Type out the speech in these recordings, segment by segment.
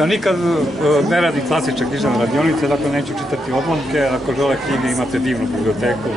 Nikad e, ne radim klasične knjižne radionice, dakle neću čitati odlomke, ako žele knjige imate divnu biblioteku.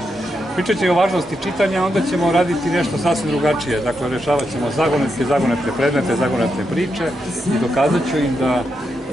Pričat će o važnosti čitanja, onda ćemo raditi nešto sasvim drugačije. Dakle, rešavat ćemo zagonetke, zagonetne predmete, zagonetne priče i dokazat ću im da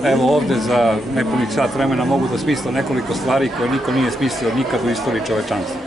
evo ovde za nepunih sat vremena mogu da smisle nekoliko stvari koje niko nije smislio nikad u istoriji čovečanstva.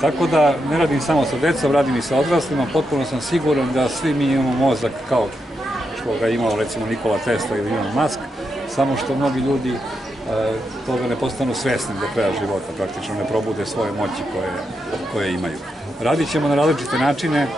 Tako da ne radim samo sa decom, radim i sa odraslima, potpuno sam siguran da svi mi imamo mozak kao što ga imao recimo Nikola Tesla ili Elon Musk, samo što mnogi ljudi e, toga ne postanu svesni do kraja života, praktično ne probude svoje moći koje, koje imaju. Radit ćemo na različite načine, e,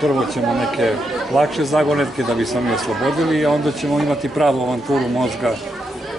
prvo ćemo neke lakše zagonetke da bi se oni oslobodili, a onda ćemo imati pravu avanturu mozga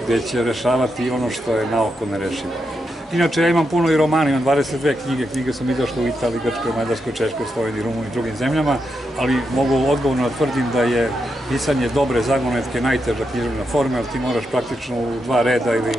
gde će rešavati ono što je naoko nerešivo. Inače, ja imam puno i romana, imam 22 knjige, knjige sam izašle u Italiji, Grčkoj, Mađarskoj, Češkoj, Sloveniji, Rumuniji i drugim zemljama, ali mogu odgovorno da tvrdim da je pisanje dobre zagonetke najteža književna forma, jer ti moraš praktično u dva reda ili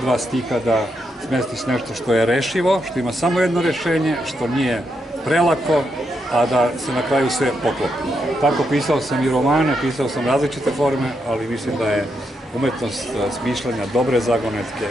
dva stiha da smestiš nešto što je rešivo, što ima samo jedno rešenje, što nije prelako, a da se na kraju sve poklopi. Tako pisao sam i romane, pisao sam različite forme, ali mislim da je umetnost smišljanja dobre zagonetke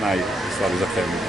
naj, stvari zahtevnije.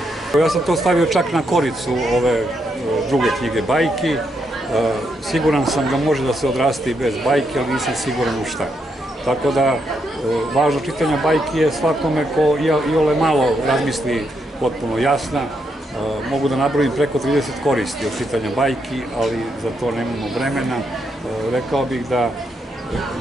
Ja sam to stavio čak na koricu ove druge knjige bajki. Siguran sam da može da se odrasti bez bajke, ali nisam siguran u šta. Tako da, važno čitanja bajki je svakome ko i ole malo razmisli potpuno jasna. Mogu da nabrojim preko 30 koristi od čitanja bajki, ali za to nemamo vremena. Rekao bih da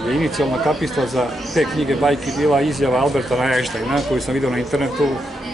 je inicijalna kapisla za te knjige bajki bila izjava Alberta Einsteina koju sam video na internetu,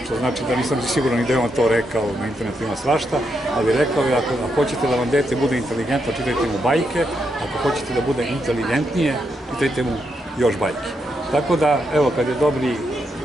što znači da nisam siguran ni da je on to rekao, na internetu ima svašta, ali rekao je ako, ako hoćete da vam dete bude inteligentno, čitajte mu bajke, ako hoćete da bude inteligentnije, čitajte mu još bajke. Tako da, evo, kad je dobri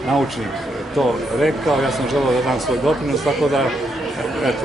naučnik to rekao, ja sam želeo da dam svoj doprinos, tako da, eto,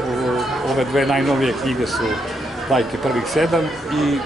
ove dve najnovije knjige su bajke prvih sedam i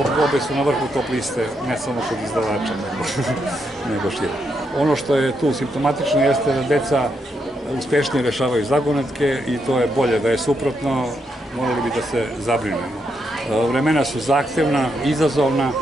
obe su na vrhu top liste, ne samo kod izdavača, nego, nego šire. Ono što je tu simptomatično jeste da deca uspešnije rešavaju zagonetke i to je bolje da je suprotno, morali bi da se zabrinemo. Vremena su zahtevna, izazovna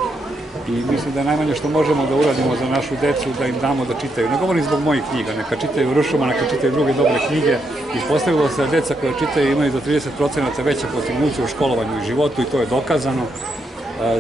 i mislim da je najmanje što možemo da uradimo za našu decu da im damo da čitaju. Ne govorim zbog mojih knjiga, neka čitaju Rušoma, neka čitaju druge dobre knjige. Ispostavilo se da deca koja čitaju imaju za 30% veće postignuće u školovanju i životu i to je dokazano.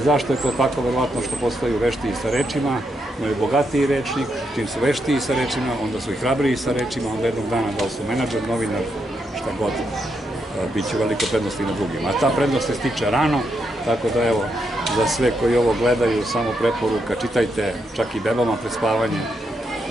Zašto je to tako? Verovatno što postaju veštiji sa rečima, imaju bogatiji rečnik, čim su veštiji sa rečima, onda su i hrabriji sa rečima, onda jednog dana da li su menadžer, novinar, šta god, bit će veliko i na drugima. A ta prednost se stiče rano, tako da evo, za sve koji ovo gledaju, samo preporuka, čitajte čak i bebama pred spavanje,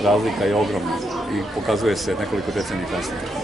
razlika je ogromna i pokazuje se nekoliko decenija kasnije.